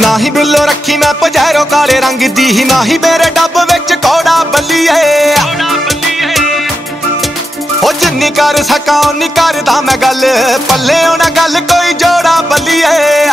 ਨਾ ਹੀ ਬਿੱਲੋ ਰੱਖੀ ਮੈਂ ਪਜੈਰੋ ਕਾਲੇ ਰੰਗ ਦੀ। ਹੀ ਨਾ ਹੀ ਮੇਰੇ ਡੱਬ ਵਿੱਚ ਕੋੜਾ ਬੱਲੀਏ। ਉਹ ਜਿੰਨੀ ਕਰ ਸਕਾਂ ਉਨੀ ਕਰਦਾ ਮੈਂ ਗੱਲ। ਪੱਲੇ ਉਹਨਾਂ ਗੱਲ ਕੋਈ ਜੋੜਾ ਬੱਲੀਏ।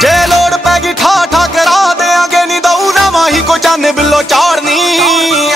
ਜੇ ਲੋੜ ਪੈ ਗਈ ਠਾ ਠਾ ਕਰਾ ਦੇਾਂਗੇ ਨਹੀਂ ਦਊ ਨਾ ਮਾਹੀ ਕੋ ਚਾਨੇ ਬਿੱਲੋ ਚਾੜਨੀ।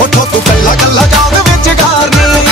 ਉਠੋ ਤੂੰ ਕੱਲਾ ਕੱਲਾ ਜਾਗ ਵਿੱਚ ਘਾਰਨੀ